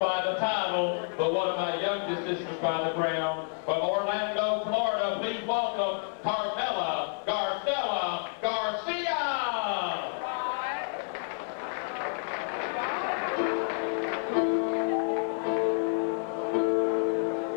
by the title, but one of my youngest sisters by the crown. From Orlando, Florida, please welcome Carmella Marcella Garcia.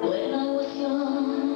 When I was young,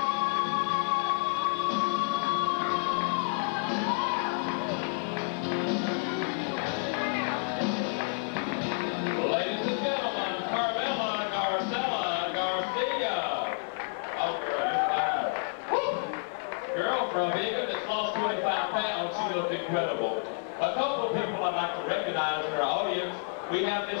from Egan that's lost 25 pounds, she looked incredible. A couple of people I'd like to recognize in our audience. We have Miss